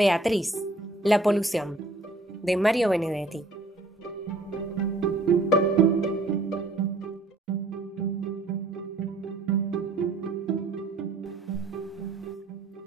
Beatriz, La polución, de Mario Benedetti.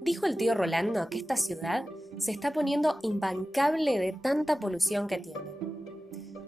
Dijo el tío Rolando que esta ciudad se está poniendo imbancable de tanta polución que tiene.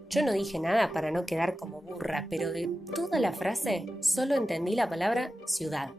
Yo no dije nada para no quedar como burra, pero de toda la frase solo entendí la palabra ciudad.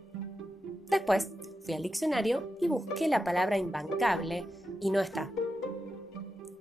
Después fui al diccionario y busqué la palabra imbancable y no está.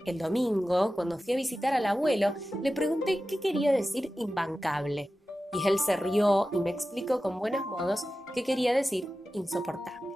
El domingo, cuando fui a visitar al abuelo, le pregunté qué quería decir imbancable. Y él se rió y me explicó con buenos modos qué quería decir insoportable.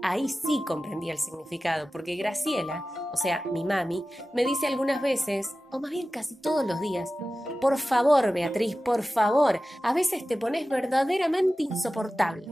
Ahí sí comprendí el significado, porque Graciela, o sea, mi mami, me dice algunas veces, o más bien casi todos los días, por favor, Beatriz, por favor, a veces te pones verdaderamente insoportable.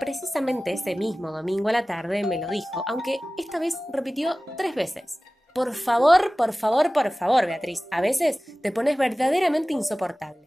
Precisamente ese mismo domingo a la tarde me lo dijo, aunque esta vez repitió tres veces. Por favor, por favor, por favor, Beatriz, a veces te pones verdaderamente insoportable.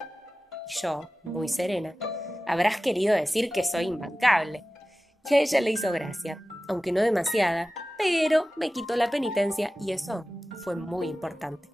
Y yo, muy serena, habrás querido decir que soy imbancable. Que a ella le hizo gracia, aunque no demasiada, pero me quitó la penitencia y eso fue muy importante.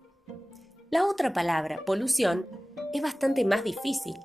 La otra palabra, polución, es bastante más difícil.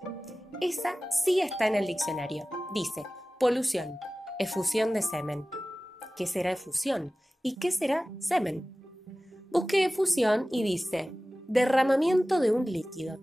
Esa sí está en el diccionario. Dice, Polución. Efusión de semen. ¿Qué será efusión? ¿Y qué será semen? Busqué efusión y dice derramamiento de un líquido.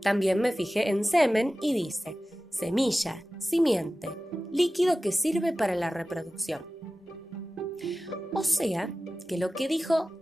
También me fijé en semen y dice semilla, simiente, líquido que sirve para la reproducción. O sea, que lo que dijo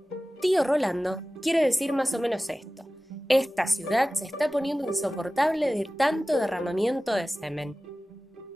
tío Rolando quiere decir más o menos esto. Esta ciudad se está poniendo insoportable de tanto derramamiento de semen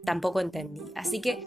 tampoco entendí. Así que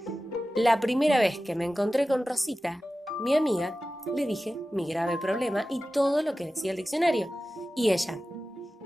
la primera vez que me encontré con Rosita, mi amiga, le dije mi grave problema y todo lo que decía el diccionario. Y ella,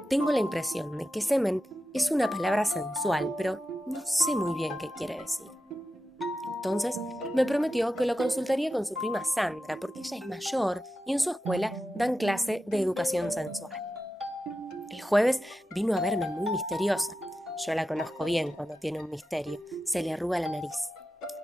tengo la impresión de que semen es una palabra sensual, pero no sé muy bien qué quiere decir. Entonces me prometió que lo consultaría con su prima Sandra, porque ella es mayor y en su escuela dan clase de educación sensual. El jueves vino a verme muy misteriosa yo la conozco bien cuando tiene un misterio. Se le arruga la nariz.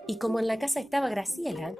Y como en la casa estaba Graciela,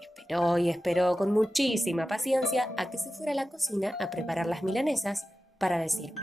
esperó y esperó con muchísima paciencia a que se fuera a la cocina a preparar las milanesas para decirme.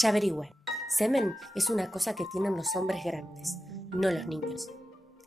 Ya averigüé. Semen es una cosa que tienen los hombres grandes, no los niños.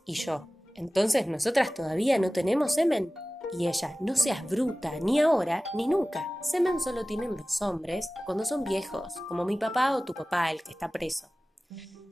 Y yo, entonces nosotras todavía no tenemos semen. Y ella, no seas bruta, ni ahora, ni nunca. Semen solo tienen los hombres cuando son viejos, como mi papá o tu papá, el que está preso.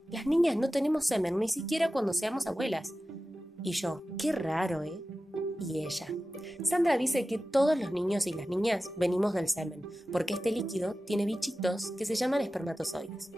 Las niñas no tenemos semen, ni siquiera cuando seamos abuelas. Y yo, qué raro, ¿eh? Y ella. Sandra dice que todos los niños y las niñas venimos del semen, porque este líquido tiene bichitos que se llaman espermatozoides.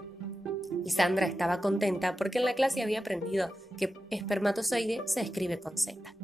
Y Sandra estaba contenta porque en la clase había aprendido que espermatozoide se escribe con Z.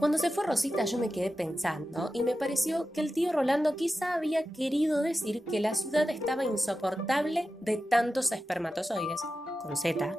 Cuando se fue Rosita yo me quedé pensando y me pareció que el tío Rolando quizá había querido decir que la ciudad estaba insoportable de tantos espermatozoides, con Z,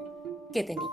que tenía.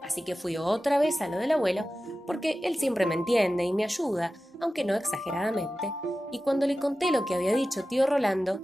Así que fui otra vez a lo del abuelo, porque él siempre me entiende y me ayuda, aunque no exageradamente, y cuando le conté lo que había dicho tío Rolando,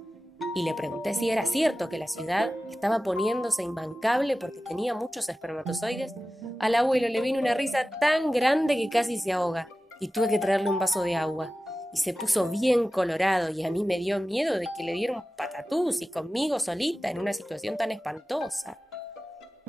y le pregunté si era cierto que la ciudad estaba poniéndose imbancable porque tenía muchos espermatozoides, al abuelo le vino una risa tan grande que casi se ahoga y tuve que traerle un vaso de agua. Y se puso bien colorado y a mí me dio miedo de que le diera un patatús y conmigo solita en una situación tan espantosa.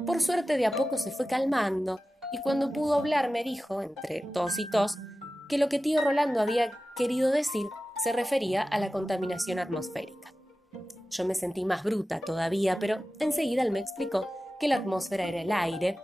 Por suerte de a poco se fue calmando y cuando pudo hablar me dijo, entre tos y tos, que lo que tío Rolando había querido decir se refería a la contaminación atmosférica. Yo me sentí más bruta todavía, pero enseguida él me explicó que la atmósfera era el aire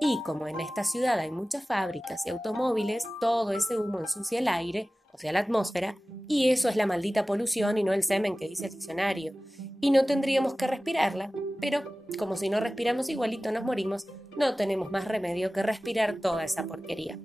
y como en esta ciudad hay muchas fábricas y automóviles, todo ese humo ensucia el aire, o sea, la atmósfera, y eso es la maldita polución y no el semen que dice el diccionario. Y no tendríamos que respirarla, pero como si no respiramos igualito nos morimos, no tenemos más remedio que respirar toda esa porquería.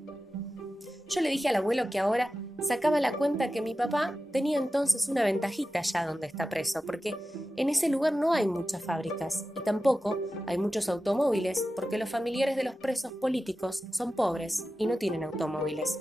Yo le dije al abuelo que ahora sacaba la cuenta que mi papá tenía entonces una ventajita allá donde está preso, porque en ese lugar no hay muchas fábricas y tampoco hay muchos automóviles, porque los familiares de los presos políticos son pobres y no tienen automóviles.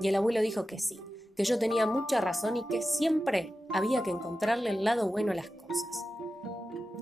Y el abuelo dijo que sí, que yo tenía mucha razón y que siempre había que encontrarle el lado bueno a las cosas.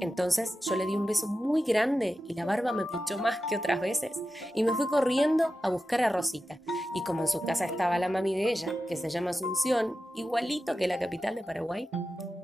Entonces yo le di un beso muy grande y la barba me pichó más que otras veces y me fui corriendo a buscar a Rosita. Y como en su casa estaba la mami de ella, que se llama Asunción, igualito que la capital de Paraguay,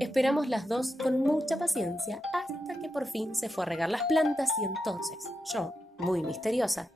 esperamos las dos con mucha paciencia hasta que por fin se fue a regar las plantas y entonces yo, muy misteriosa,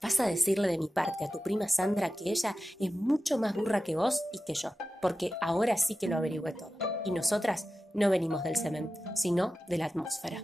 vas a decirle de mi parte a tu prima Sandra que ella es mucho más burra que vos y que yo, porque ahora sí que lo averigüé todo. Y nosotras no venimos del cemento, sino de la atmósfera.